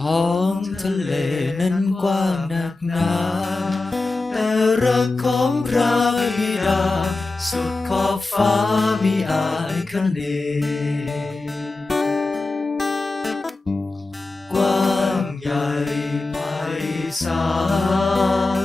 ท้องทะเลนั้นกว้างหนักหนาแต่รักของพระบิดา สุดขอบฟ้ามีอายคะเนกว้างใหญ่ไพศาล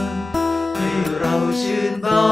ให้เราชื่นบา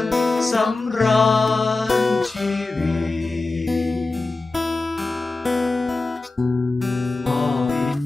นสำราญ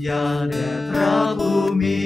ญาณแด่พระผู้มี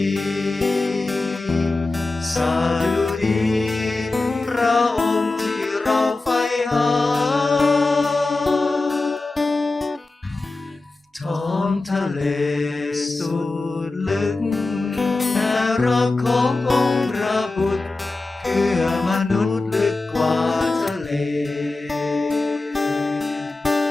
สาดุดีพระองค์ที่เราใฝ่หาท้องทะเลสุดลึกแต่รักขององค์พระบุตรเพื่อมนุษย์ลึกกว่าทะเล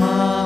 มา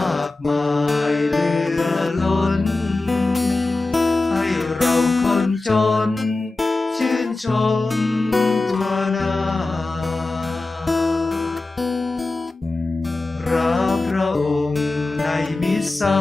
ชน ชื่นชมทั่วนารับพระองค์ในมิสซา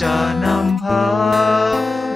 จะนำพา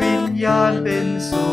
วิญญาณเป็นสุ